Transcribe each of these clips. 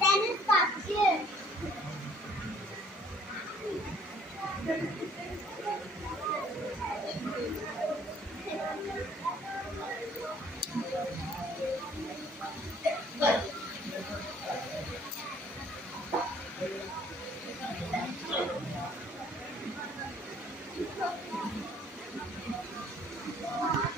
Tennis basket.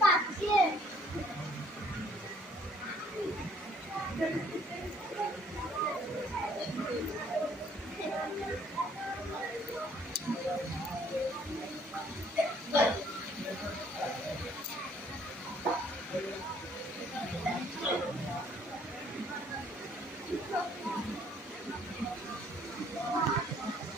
Bakçı.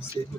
Sevgi